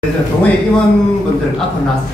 그래서 동호회 임원분들 앞으로 나서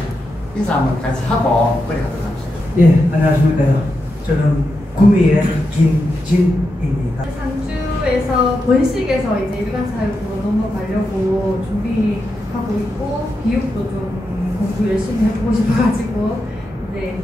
인사 한번 같이 하고 그래 하도록 합시다. 예, 안녕하십니까. 저는 구미의 김진입니다. 상주에서 번식에서 이제 일반 사육으로 넘어가려고 준비하고 있고 비육도 좀 공부 열심히 해보고 싶어가지고 이제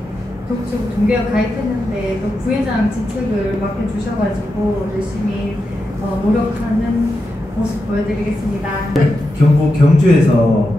독촉 동계에 가입했는데 또 부회장 직책을 맡겨주셔가지고 열심히 어, 노력하는 모습 보여드리겠습니다. 경북 경주에서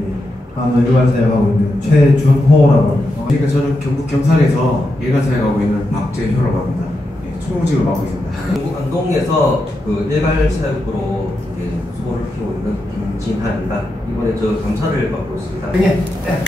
예, 한우 일반 사역하고 있는 최준호라고 합니다. 그러니까 저는 경북 경산에서 일간 사역하고 있는 박재효라고 합니다. 예, 총무직을 맡고 있습니다. 경북 안동에서 그 일괄 사육으로 이제 소를 키우고 있는 김진한입니다. 이번에 저 감사를 받고 있습니다. 네. 네.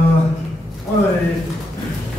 어, 오늘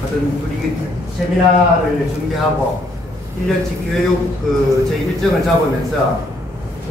어떤 우리 세미나를 준비하고 1년치 교육 그 저희 일정을 잡으면서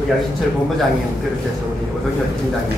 양신철 본부장님 비롯해서 우리 오동열 팀장님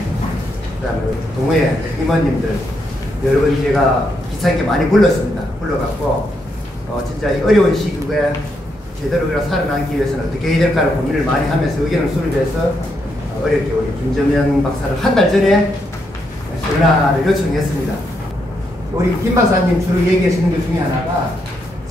그다음에 동호회 임원님들 여러 번 제가 기차게 많이 불렀습니다. 불러갖고 어, 진짜 이 어려운 시국에 제대로 살아남기 위해서는 어떻게 해야 될까를 고민을 많이 하면서 의견을 수립해서 어, 어렵게 우리 김정현 박사를 한 달 전에 세미나를 요청했습니다. 우리 김 박사님 주로 얘기하시는 것 중에 하나가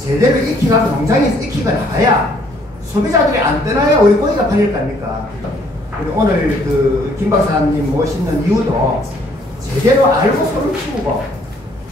제대로 익히가 농장에서 익히가 나야 소비자들이 안 떠나야 우리 고기가 팔릴 거 아닙니까? 오늘 그 김 박사님 모시는 이유도 제대로 알고 소를 키우고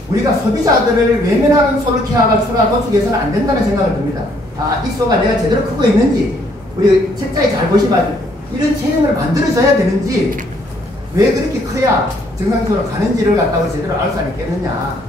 우리가 소비자들을 외면하는 소를 키워가 출하 도축해서는 안 된다는 생각을 듭니다. 아, 이 소가 내가 제대로 크고 있는지 우리 책자에 잘 보시면 이런 체형을 만들어져야 되는지 왜 그렇게 커야 정상적으로 가는지를 갖다가 제대로 알수 있겠느냐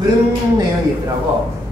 그런 내용이 있더라고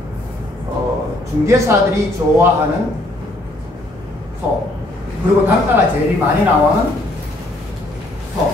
어, 중개사들이 좋아하는 소 그리고 단가가 제일 많이 나오는 소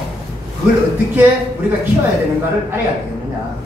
그걸 어떻게 우리가 키워야 되는가를 알아야 되겠느냐.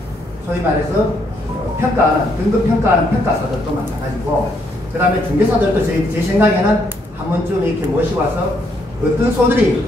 소위 말해서 어, 평가하는 등급 평가하는 평가사들도 마찬가지고 그 다음에 중개사들도 제, 제 생각에는 한 번쯤 이렇게 모시고 와서 어떤 소들이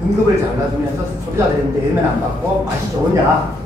등급을 잘라주면서 소비자들한테 예면 안 받고 맛이 좋으냐.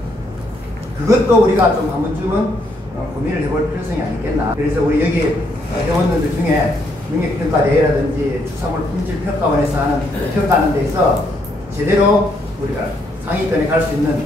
그것도 우리가 좀 한 번쯤은 어, 고민을 해볼 필요성이 아니겠나 그래서 우리 여기 어, 회원님들 중에 능력평가 대회라든지 축산물 품질 평가원에서 하는 평가하는 데 있어 제대로 우리가 상위권에 갈 수 있는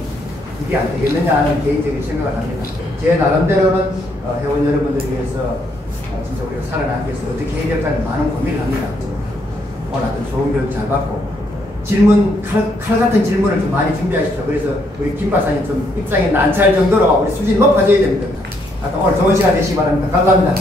길이 안 되겠느냐 하는 개인적인 생각을 합니다. 제 나름대로는 어, 회원 여러분들 위해서 어, 진짜 우리가 살아나기 위해서 어떻게 해야 될까 많은 고민을 합니다. 오늘 하여튼 좋은 교육 잘 받고 질문 칼, 칼 같은 질문을 좀 많이 준비하십시오. 그래서 우리 김 박사님 좀 입장에 난처할 정도로 우리 수준이 높아져야 됩니다. 하여튼 오늘 좋은 시간 되시기 바랍니다. 감사합니다.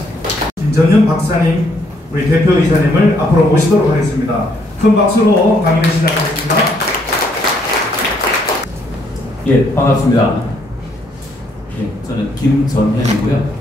김정현 박사님, 우리 대표 이사님을 앞으로 모시도록 하겠습니다. 큰 박수로 강의를 시작하겠습니다. 예, 반갑습니다. 예, 저는 김전현이고요.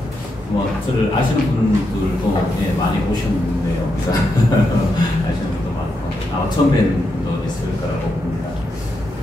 뭐 저를 아시는 분들도 예, 많이 오셨는데요. 아시는 분도 많고 아마 처음 뵌 분도 있을 거라고 봅니다.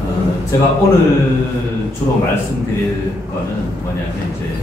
어, 제가 오늘 주로 말씀드릴 거는 뭐냐면 이제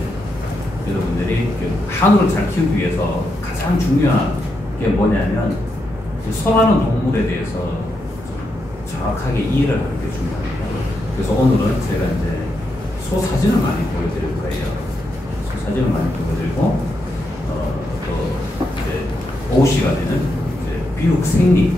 여러분들이 그 한우를 잘 키우기 위해서 가장 중요한 게 뭐냐면 소라는 동물에 대해서 좀 정확하게 이해를 하는 게 중요합니다. 그래서 오늘은 제가 이제 소 사진을 많이 보여드릴 거예요. 소 사진을 많이 보여드리고 어, 또 이제 오후 시간에는 이제 비육 생리,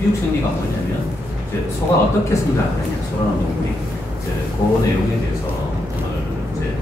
비육 생리가 뭐냐면 이제 소가 어떻게 성장하느냐, 소라는 동물이 이제 그 내용에 대해서 오늘 이제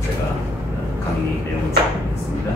제가 어, 강의 내용을 준비했습니다.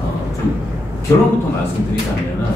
어, 좀 결론부터 말씀드리자면은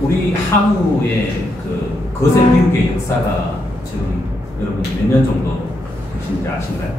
우리 한우의 그 거세 비육의 역사가 지금 여러분 몇 년 정도 되신지 아신가요?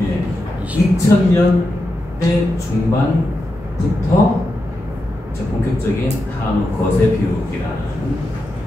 예, 2000년대 중반부터 본격적인 한우 거세 비육이라는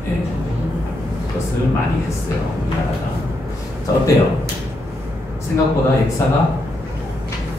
예, 것을 많이 했어요 우리나라가. 자 어때요? 생각보다 역사가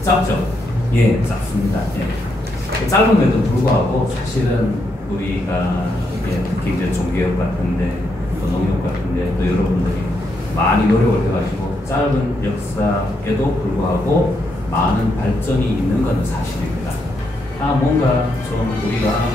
짧죠? 예, 짧습니다. 예. 짧음에도 불구하고 사실은 우리가 예, 특히 이제 종교역 같은데 또 농협 같은데 또 여러분들이 많이 노력을 해가지고 짧은 역사에도 불구하고 많은 발전이 있는 것은 사실입니다. 아 뭔가 좀 우리가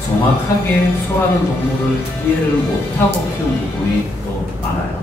정확하게 소라는 동물을 이해를 못하고 키운 부분이 또 많아요.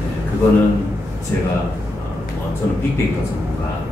예, 그거는 제가 어, 뭐 저는 빅데이터 전문가거든요.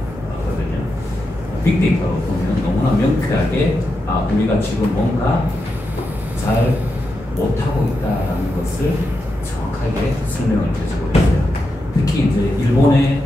빅데이터로 보면 너무나 명쾌하게 아 우리가 지금 뭔가 잘 못하고 있다는 것을 정확하게 설명을 해주고 있어요. 특히 이제 일본의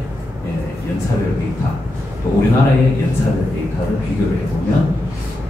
예, 연차별 데이터, 또 우리나라의 연차별 데이터를 비교를 해보면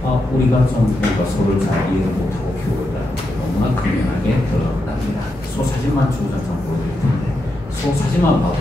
아, 우리가 좀 뭔가 서로를 잘 이해를 못하고 키우고 있다는 게 너무나 극명하게 드러납니다. 소 사진만 주구장창 보여드릴 텐데 소 사진만 봐도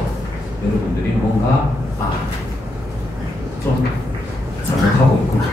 여러분들이 뭔가 아, 좀 잘못하고 있구나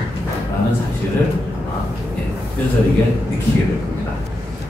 라는 사실을 아마 예, 뼈저리게 느끼게 될 겁니다.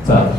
자,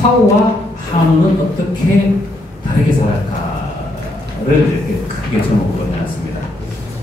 화우와 한우는 어떻게 다르게 살아갈까를 이렇게 크게 제목으로 해놨습니다.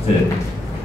이제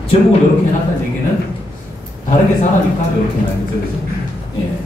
제목을 이렇게 해놨다는 얘기는 다르게 살아니까 이렇게 해놨겠죠, 그죠? 예.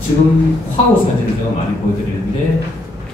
지금 화우 사진을 제가 많이 보여드리는데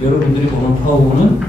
여러분들이 보는 화우는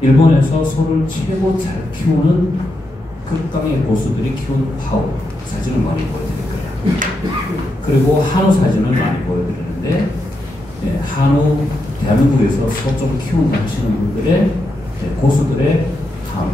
일본에서 소를 최고 잘 키우는 극강의 고수들이 키운 화우 사진을 많이 보여드릴 거예요. 그리고 한우 사진을 많이 보여드리는데 예, 한우 대한민국에서 소좀 키운다 하시는 분들의 예, 고수들의 한우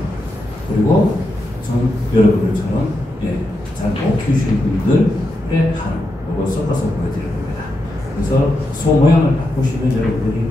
그리고 전 여러분들처럼 예, 잘못 키우시는 분들의 한우 이걸 섞어서 보여드릴 겁니다. 그래서 소 모양을 딱 보시면 여러분들이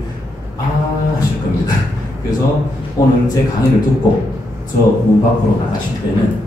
아 하실 겁니다. 그래서 오늘 제 강의를 듣고 저 문 밖으로 나가실 때는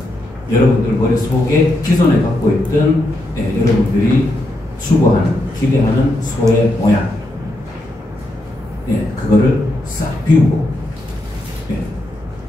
여러분들 머릿속에 기존에 갖고 있던 예, 여러분들이 추구하는 기대하는 소의 모양 예, 그거를 싹 비우고 예,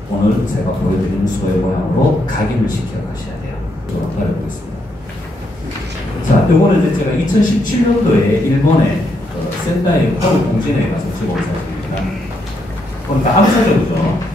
오늘 제가 보여드리는 소의 모양으로 각인을 시켜 가셔야 돼요. 또 알아보겠습니다. 자, 요거는 이제 제가 2017년도에 일본의 어, 센다이 파울 공진에 가서 찍어온 사진입니다. 그러니까 암사적이죠.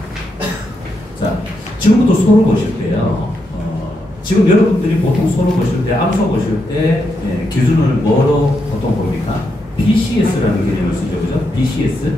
자, 지금부터 소를 보실 때요. 어, 지금 여러분들이 보통 소를 보실 때, 암소 보실 때 예, 기준을 뭐로 보통 봅니까? BCS라는 개념을 쓰죠, 그죠? BCS.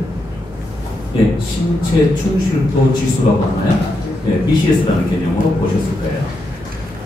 예, 신체 충실도 지수라고 하나요? 예, BCS라는 개념으로 보셨을 거예요.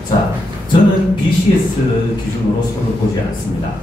자, 저는 BCS 기준으로 소를 보지 않습니다.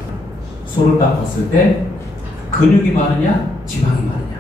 소를 딱 봤을 때 근육이 많으냐, 지방이 많으냐.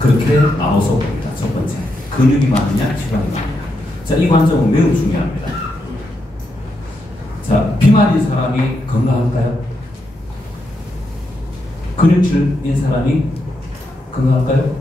그렇게 나눠서 봅니다. 첫 번째. 근육이 많으냐, 지방이 많으냐. 자, 이 관점은 매우 중요합니다. 자, 비만인 사람이 건강할까요? 근육질인 사람이 건강할까요?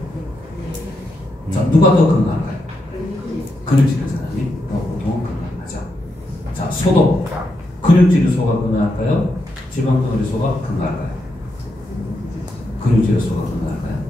자, 누가 더 건강할까요? 근육질인 사람이 더 보통 건강하죠. 자, 소도 근육질의 소가 건강할까요? 지방덩어리 소가 건강할까요? 근육질의 소가 건강할까요?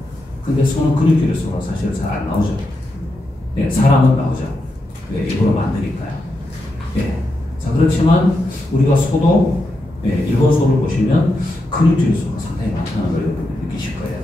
근데 소는 근육질의 소가 사실 잘 안 나오죠. 예, 사람은 나오죠. 예, 일부러 만드니까요. 예. 자, 그렇지만 우리가 소도 예, 일본 소를 보시면 근육질의 소가 상당히 많다는 걸 느끼실 거예요.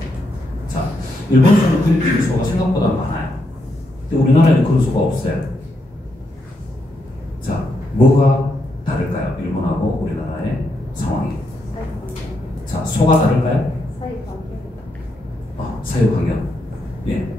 자, 일본 소는 근육질의 소가 생각보다 많아요. 근데 우리나라에는 그런 소가 없어요. 자, 뭐가 다를까요? 일본하고 우리나라의 상황이. 자, 소가 다를까요? 어, 사육 환경. 예.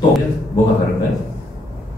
또 뭐가 다를까요?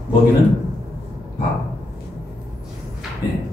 먹이는 밥. 예,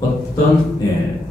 어떤 예,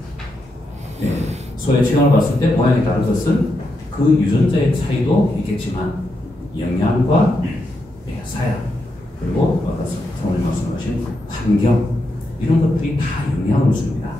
예, 소의 체형을 봤을 때 모양이 다른 것은 그 유전자의 차이도 있겠지만 영양과 예, 사양 그리고 아까 성우님 말씀하신 환경 이런 것들이 다 영향을 줍니다.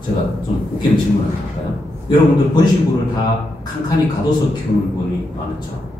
제가 좀 웃기는 질문을 할까요? 여러분들 번식구를 다 칸칸이 가둬서 키우는 분이 많죠.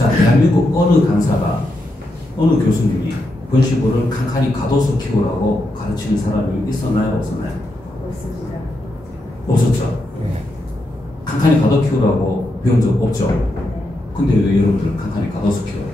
자, 대한민국 어느 강사가 어느 교수님이 번식구를 칸칸이 가둬서 키우라고 가르치는 사람이 있었나요? 없었나요? 없습니다. 없었죠. 칸칸이 가둬 키우라고 배운 적 없죠. 근데 왜 여러분들 칸칸이 가둬서 키워요?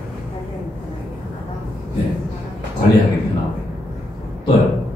네, 관리하기 편하고. 또요.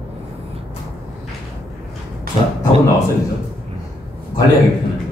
자, 답은 나왔어요, 그죠? 관리하기 편하죠.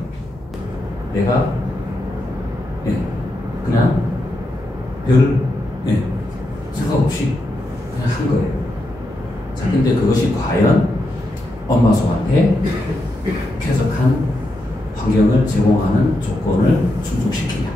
내가, 예, 그냥 별, 예, 생각 없이 그냥 한 거예요. 자, 근데 그것이 과연 엄마 소한테 쾌적한 환경을 제공하는 조건을 충족시키냐.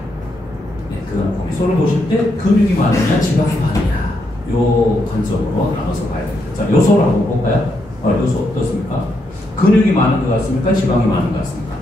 네, 그건 고민. 소를 보실 때 근육이 많으냐, 지방이 많으냐. 요 관점으로 나눠서 봐야 됩니다. 자, 요소를 한번 볼까요? 어, 요소 어떻습니까? 근육이 많은 것 같습니까? 지방이 많은 것 같습니까?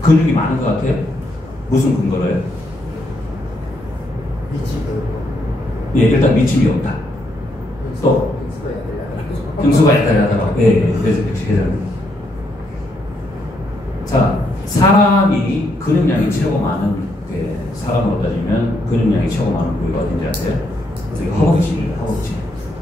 근육이 많은 것 같아요? 무슨 근거로요? 예, 일단 미침이 없다. 또 형수가 야다야다고. 예, 예, 그래서 역시 회장. 자, 사람이 근육량이 최고 많은 게 사람으로 따지면 근육량이 최고 많은 부위가 어딘지 아세요? 저기 허벅지입니다. 허벅지.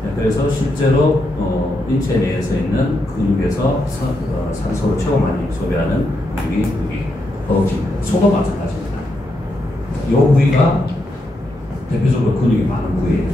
네, 그래서 실제로 어, 인체 내에서 있는 근육에서 산, 어, 산소를 최고 많이 소비하는 근육이 여기 허벅지입니다. 속도 마찬가지입니다. 이 부위가 대표적으로 근육이 많은 부위예요.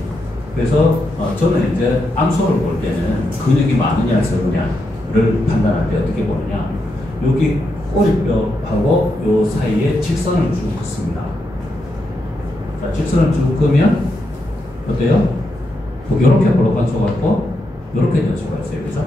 그래서 어, 저는 이제 암소를 볼 때는 근육이 많으냐 적으냐를 판단할 때 어떻게 보느냐 여기 꼬리뼈하고 요 사이에 직선을 쭉 긋습니다. 자, 직선을 쭉 끄면 어때요? 뭐 이렇게 볼록한 소가 있고 이렇게 된 소가 있어요. 그죠?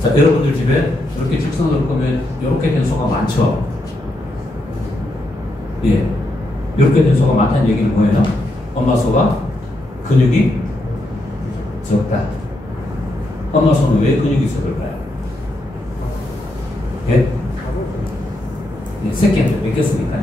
자, 여러분들 집에 이렇게 직선으로 끄면 이렇게 된 소가 많죠? 예. 이렇게 된 소가 많다는 얘기는 뭐예요? 엄마 소가 근육이 적다. 엄마 소는 왜 근육이 적을까요? 예? 예, 새끼한테 뺏겼으니까.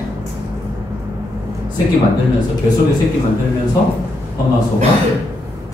새끼 만들면서, 뱃속에 새끼 만들면서 엄마 소가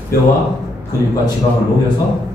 뼈와 근육과 지방을 녹여서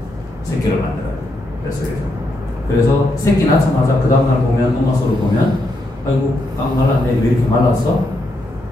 새끼를 만들어요. 뱃속에서. 그래서 새끼 낳자마자 그 다음날 보면, 엄마 소를 보면, 아이고, 깡 말랐네. 왜 이렇게 말랐어?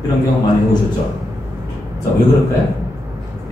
이런 경우 많이 보셨죠? 자, 왜 그럴까요?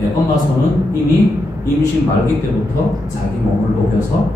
예, 엄마 소는 이미 임신 말기 때부터 자기 몸을 녹여서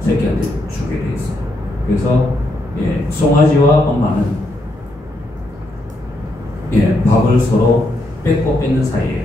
새끼한테 주게 돼 있어요. 그래서 예, 송아지와 엄마는 예, 밥을 서로 뺏고 뺏는 사이에요.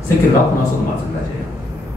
새끼를 낳고 나서도 마찬가지예요.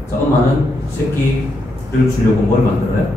자, 엄마는 새끼를 주려고 뭘 만들어요?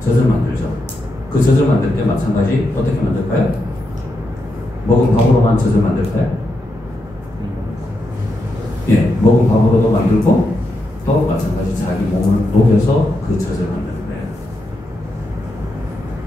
젖을 만들죠. 그 젖을 만들 때 마찬가지 어떻게 만들까요? 먹은 밥으로만 젖을 만들까요? 예, 먹은 밥으로도 만들고 또 마찬가지 자기 몸을 녹여서 그 젖을 거예요.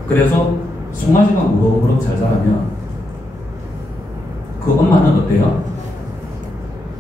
그래서 송아지가 무럭무럭 잘 자라면 그 엄마는 어때요?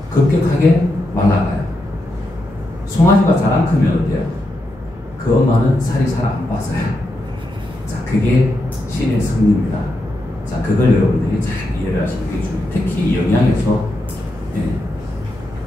급격하게 말라가요. 송아지가 잘 안 크면 어때요? 그 엄마는 살이 잘 안 빠져요. 자, 그게 신의 승리입니다. 자, 그걸 여러분들이 잘 이해를 하시는 게 중요해요. 특히 영양에서 예,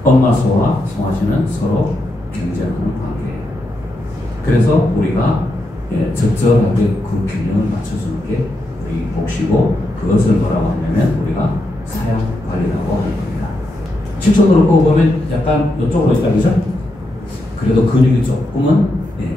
엄마 소와 송아지는 서로 경쟁하는 관계예요. 그래서 우리가 예, 적절하게 그 균형을 맞춰주는 게 우리 몫이고 그것을 뭐라고 하냐면 우리가 사양 관리라고 하는 겁니다. 끄고 보면 약간 이쪽으로 있다 그죠? 그래도 근육이 조금은 예,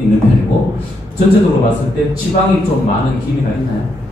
있는 편이고 전체적으로 봤을 때 지방이 좀 많은 기미가 있나요?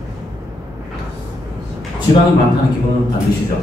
지방이 많다는 기분은 반드시죠.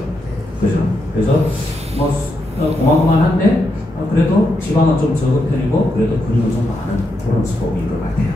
그죠? 그래서 뭐 어, 고만고만한데 어, 그래도 지방은 좀 적은 편이고 그래도 근육은 좀 많은 그런 수법인 것 같아요.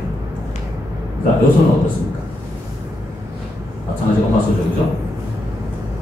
자, 요선은 어떻습니까? 마찬가지 엄마 소죠, 그죠?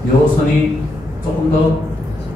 요 선이 조금 더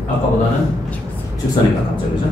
아까보다는 직선에 가깝죠, 그죠?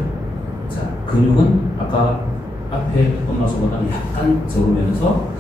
자, 근육은 아까 앞에 엄마 소보다 약간 적으면서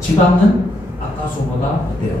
지방은 아까 소보다 어때요?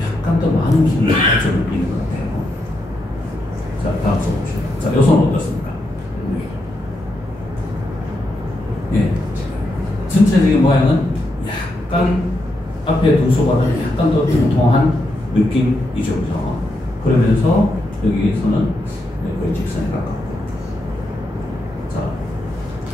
약간 더 많은 기능을 가지고 있는 것 같아요. 자, 다음 소 봅시다. 자, 요 손은 어떻습니까? 예. 전체적인 모양은 약간 앞에 두 소보다는 약간 더 통통한 느낌이죠. 그죠? 그러면서 여기서는 네, 거의 직선에 가깝고. 자,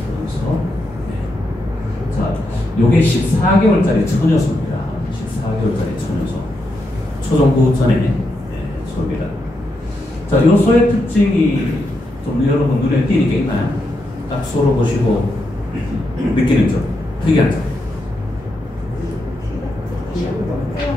그러면서, 네. 자, 요게 14개월짜리 처녀소입니다. 14개월짜리 처녀소. 초중고 전에 네, 소입니다. 자, 요 소의 특징이 좀 여러분 눈에 띄는 게 있나요? 딱 소를 보시고 느끼는 점, 특이한 점.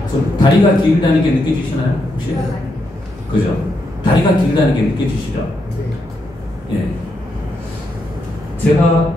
좀 다리가 길다는 게 느껴지시나요? 혹시? 그죠? 다리가 길다는 게 느껴지시죠? 예. 제가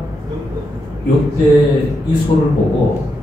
요때 이 소를 보고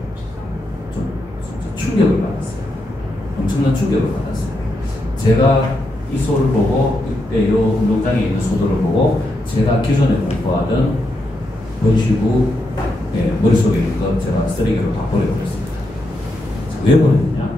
좀 충격을 받았어요. 엄청난 충격을 받았어요. 제가 이 소를 보고 이때 요 운동장에 있는 소들을 보고 제가 기존에 공부하던 번시구 예, 머릿속에 있는 것 제가 쓰레기로 다 버려버렸습니다. 왜 버렸느냐?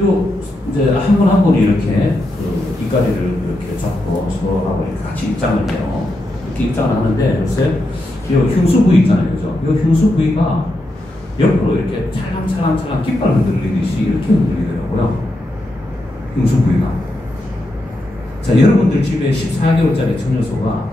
요 이제 한 분 한 분이 이렇게 그 이까리를 이렇게 잡고 서로하고 같이 입장을 해요. 이렇게 입장을 하는데 요새 요 흉수 부위 있잖아요, 그죠? 요 흉수 부위가 옆으로 이렇게 찰랑찰랑찰랑 깃발 흔들리듯이 이렇게 흔들리더라고요. 흉수 부위가. 자, 여러분들 집에 14개월짜리 청년소가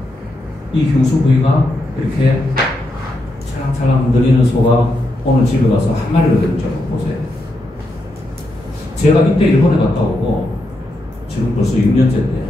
이 흉수 부위가 이렇게 찰랑찰랑 늘리는 소가 오늘 집에 가서 한 들는지 한번 보세요. 제가 이때 일본에 갔다 오고 지금 벌써 6년째인데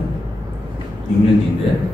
6년 뒤인데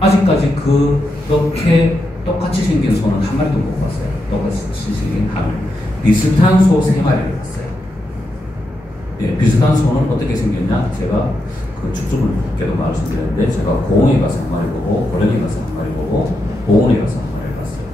아직까지 그렇게 똑같이 생긴 소는 한 마리도 못 봤어요. 똑같이 생긴 한 비슷한 소 세 마리를 봤어요. 예, 비슷한 소는 어떻게 생겼냐? 제가 그 축주분께도 말씀드렸는데 제가 고흥에 가서 한 마리 보고 고령에 가서 한 마리 보고 보은에 가서 한 마리를 봤어요.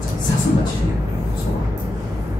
자, 사슴같이 생겼고요, 소가.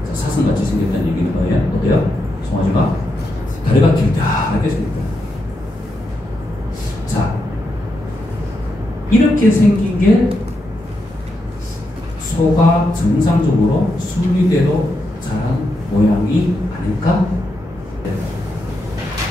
자, 사슴같이 생겼다는 얘기는 뭐예요? 어때요? 송아지가 다리가 길다랗게 생겼다. 자, 이렇게 생긴 게 소가 정상적으로 순리대로 자란 모양이 아닐까?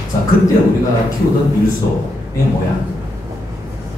자, 그때 우리가 키우던 밀소의 모양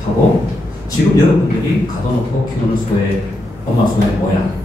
하고 지금 여러분들이 가둬놓고 키우는 소의 엄마 소의 모양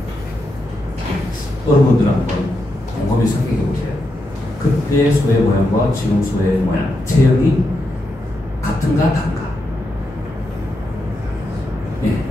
여러분들 한번 곰곰이 생각해 보세요. 그때 소의 모양과 지금 소의 모양 체형이 같은가 다른가? 예.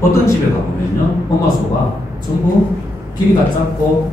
어떤 집에 가보면요, 엄마 소가 전부 길이가 짧고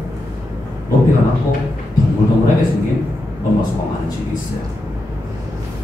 높이가 낮고 동글동글하게 생긴 엄마 소가 많은 집이 있어요.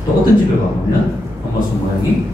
또 어떤 집에 가보면 엄마 소 모양이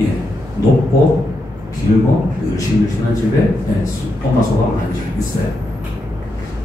예, 높고 길고 늘씬늘씬한 집에 예, 수- 엄마 소가 많은 집이 있어요.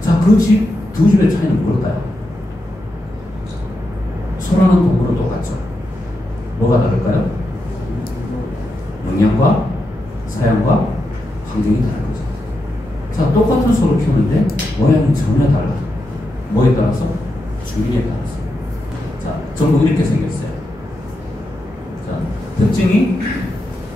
자, 그 집, 두 집의 차이는 뭘까요? 소라는 동물은 똑같죠. 뭐가 다를까요? 영양과 사양과 환경이 다른 거죠. 자, 똑같은 소를 키우는데 모양이 전혀 달라. 뭐에 따라서? 주인에 따라서. 자, 전부 이렇게 생겼어요. 자, 특징이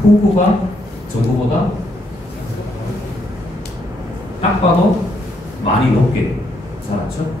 후구가 전구보다 딱 봐도 많이 높게 자랐죠?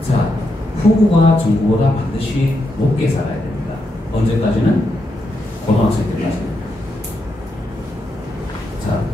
자, 후구가 전구보다 반드시 높게 자라야 됩니다. 언제까지는? 고등학생 때까지. 자,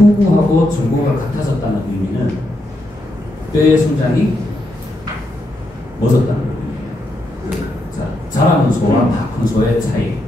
후구하고 전구가 같아졌다는 의미는 뼈의 성장이 멎었다는 의미예요. 자, 자라는 소와 다큰 소의 차이.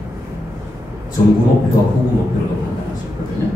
전구 높이와 후구 높이로 판단할 수 있거든요.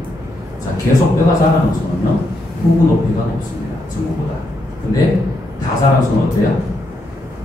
자, 계속 뼈가 자라는 소는요, 후구 높이가 높습니다. 전구보다. 근데 다 자란 소는 어때요?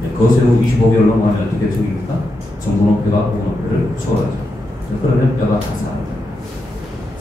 네, 거세후 25개월 넘어가면 어떻게 되니까 전구 높이가 후구 높이를 초월하죠. 자, 그러면 뼈가 다 자랍니다.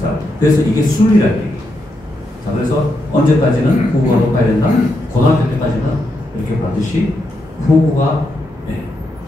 자, 그래서 이게 순리라는 얘기. 자, 그래서 언제까지는 후구가 높아야 된다? 고등학교 때까지는 이렇게 반드시 후구가 네,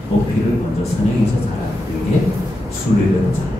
높이를 먼저 선행해서 자라야 되는 게 순리대로 자라요.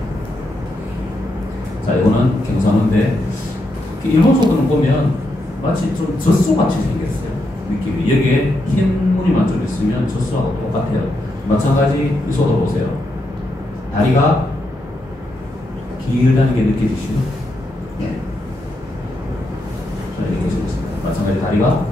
자, 이거는 경상인데 일본 소들은 보면 마치 좀 젖소같이 생겼어요. 느낌이. 여기에 흰 무늬만 좀 있으면 젖소하고 똑같아요. 마찬가지 이 소도 보세요. 다리가 길다는 게 느껴지시죠? 예. 자, 이렇게 생겼습니다. 마찬가지 다리가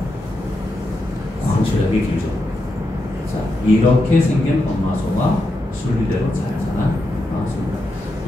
훤칠하게 길죠. 자, 이렇게 생긴 엄마 소가 순리대로 잘 자란 나왔습니다.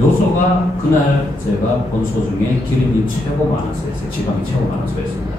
요 소가 그날 제가 본 소 중에 기름이 최고 많은 소였어요. 지방이 최고 많은 소였습니다.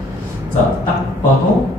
자, 딱 봐도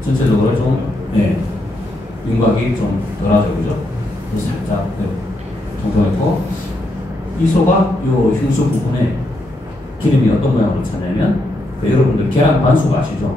전체적으로 좀, 예, 윤곽이 좀 덜하죠, 그죠? 살짝 통통했고, 이 소가 요 흉수 부분에 기름이 어떤 모양으로 차냐면, 그 여러분들 계란 반숙 아시죠?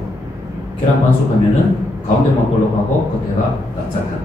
계란 반숙 하면은 가운데만 볼록하고 겉에가 납작한,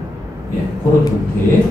예, 그런 형태의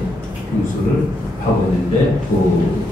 흉수를 하고 있는데, 그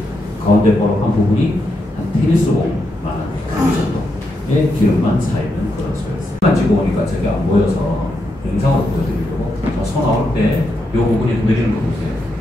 가운데 볼록한 부분이 한 테니스 공만한 그 정도의 기름만 차있는 그런 소였어요. 가지고 오니까 저게 안 보여서 영상으로 보여드리려고 소 나올 때이 부분이 흔들리는 거 보세요.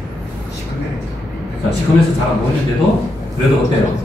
자, 시커면서 잘 안 보이는데도 그래도 어때요?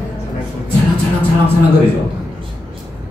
찰랑찰랑 찰랑찰랑 거리죠?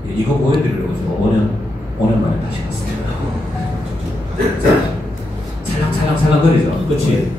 예, 이거 보여드리려고 제가 5년, 5년 만에 다시 갔습니다. 자, 찰랑찰랑찰랑 거리죠? 그치?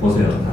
보세요. 다.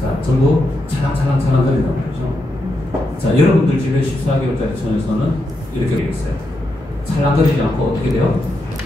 자, 전부 찰랑찰랑찰랑거린단 말이죠. 자, 여러분들 집에 14개월짜리 천에서는 이렇게 되어 있어요. 찰랑거리지 않고 어떻게 돼요?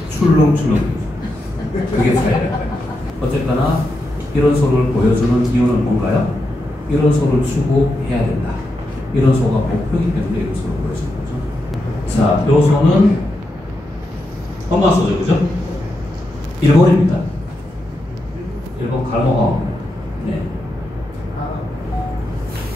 출렁출렁. 그게 차이예요. 어쨌거나 이런 소를 보여주는 이유는 뭔가요? 이런 소를 추구해야 된다. 이런 소가 목표이기 때문에 이런 소를 보여주는 거죠. 자, 요 소는 엄마 소죠, 그죠? 일본입니다. 일본 갈모가 네.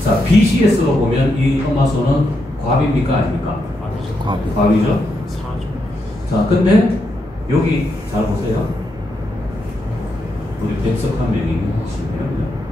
자, BCS로 보면 이 엄마 소는 과비입니까 아닙니까? 과비. 과비죠. 자, 근데 여기 잘 보세요. 우리 백석한 명이 하시네요.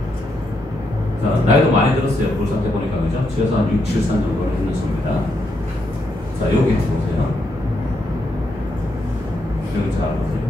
자, 나이도 많이 들었어요. 때 보니까 그죠? 최소 한 6, 7, 3 정도를 했는 수입니다. 자, 여기 보세요. 여기 잘 보세요.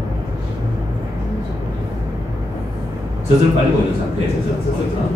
젖을 빨리고 있는 상태에서 보니까.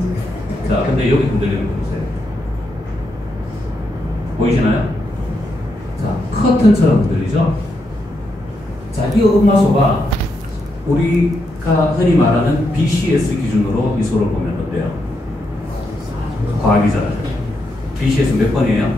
자, 근데 여기 흔들리는 거 보세요. 보이시나요? 자, 커튼처럼 흔들리죠? 자, 이 음마소가 우리 가 흔히 말하는 BCS 기준으로 이 소를 보면 어때요? 과비잖아요. BCS 몇 번이에요?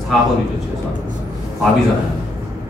4번이죠, 최소한. 과비잖아요.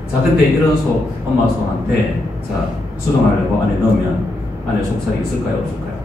자, 근데 이런 소, 엄마 소한테, 자, 수정하려고 안에 넣으면 안에 속살이 있을까요, 없을까요?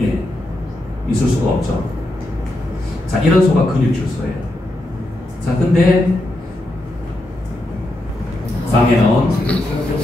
예. 있을 수가 없죠. 자, 이런 소가 근육 질소예요. 자, 근데 상에 나온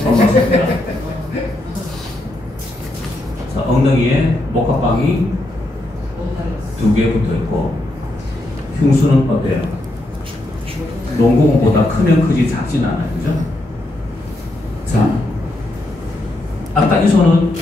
엄마 소입니다. 자, 엉덩이에 목합방이 두 개 붙어 있고 흉수는 어때요? 농구공보다 크면 크지 작진 않아요. 그죠? 자, 아까 이 손은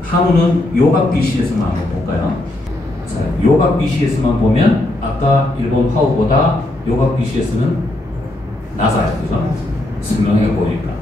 한우는 요각 BCS만 한번 볼까요? 자, 요각 BCS만 보면 아까 일본 화우보다 요각 BCS는 낮아요. 그죠? 선명해 보이니까.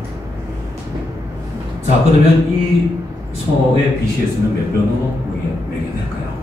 자, 그러면 이 소의 BCS는 몇 변으로 매겨낼까요?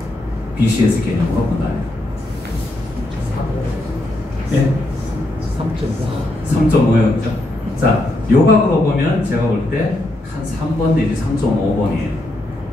BCS 개념으로 본다면. 네? 3.5요. 그죠? 자, 요각으로 보면 제가 볼 때 한 3번 내지 3.5번이에요.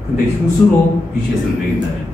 근데 흉수로 BCS를 매긴다면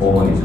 5번이죠.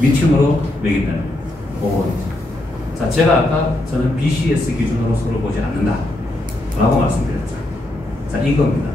미침으로 매긴다면 5번이죠. 자, 제가 아까 저는 BCS 기준으로 소를 보지 않는다. 라고 말씀드렸죠. 자, 이겁니다.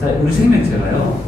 자, 우리 생명체가요,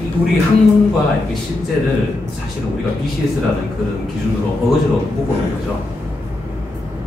이 우리 학문과 이렇게 실제를 사실은 우리가 BCS라는 그런 기준으로 어거지로 묶어놓은 거죠.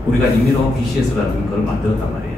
우리가 임의로 BCS라는 걸 만들었단 말이에요.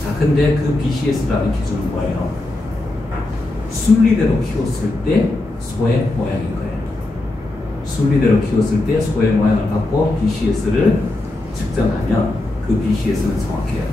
자, 근데 그 BCS라는 기준은 뭐예요? 순리대로 키웠을 때 소의 모양인 거예요. 순리대로 키웠을 때 소의 모양을 갖고 BCS를 측정하면 그 BCS는 정확해요.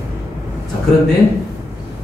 자, 그런데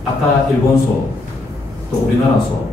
아까 일본 소, 또 우리나라 소,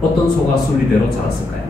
어떤 소가 순리대로 자랐을까요?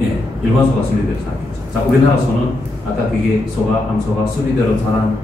예, 일본 소가 순리대로 자랐겠죠. 자, 우리나라 소는 아까 그게 소가, 암소가 순리대로 자란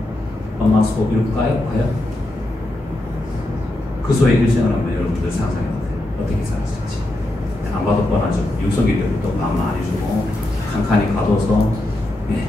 엄마 소일까요? 과연? 그 소의 일생을 한번 여러분들 상상해 보세요. 어떻게 살았을지. 안 봐도 뻔하죠. 육성기 때부터 밥 많이 주고, 한 칸이 가둬서, 예,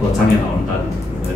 또 장에 나온다,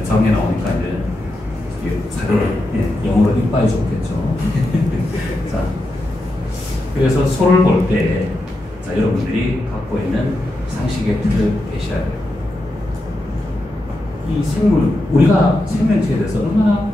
장에 나오니까 이제 사료를 예, 영어로 이빨이 좋겠죠. 자, 그래서 소를 볼 때, 자 여러분들이 갖고 있는 상식의 틀을 깨셔야 돼요. 이 생물, 우리가 생명체에 대해서 얼마나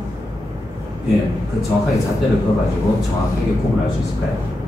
예, 그 정확하게 잣대를 그어가지고 정확하게 구분할 수 있을까요?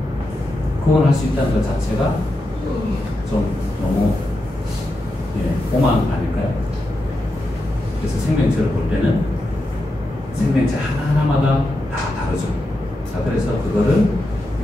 구분할 수 있다는 것 자체가 좀 너무 예, 오만 아닐까요? 그래서 생명체를 볼 때는 생명체 하나하나마다 다 다르죠. 자, 그래서 그거를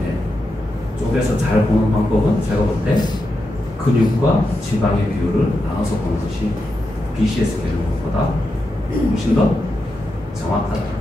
예, 쪼개서 잘 보는 방법은 제가 볼 때 근육과 지방의 비율을 나눠서 보는 것이 BCS 개념보다 훨씬 더 정확하다.